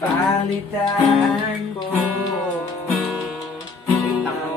Palitan tango, Ikaw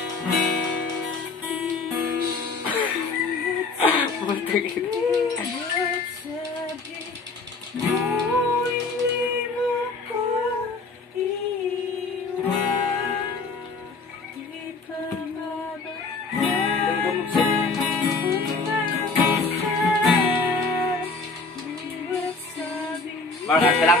Mark, ayos ka lang.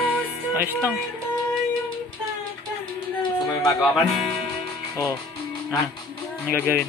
Ayos lang. Gusto mo yung magawa, Mark? Oo. Ano? Ano gagawin?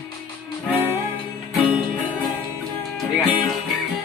Hindi nga.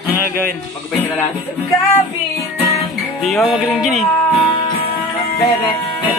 Ano gagawin? Mag-upay ka na lang. Di ka magaling gini. Bebe!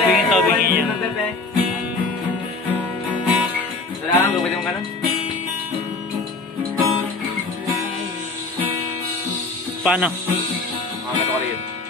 Bingin to, bingin yan. Bebe! Wala lang, gawin mo ka. Paano? Mga gato ka rin.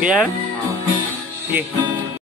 गया है? हाँ। ये।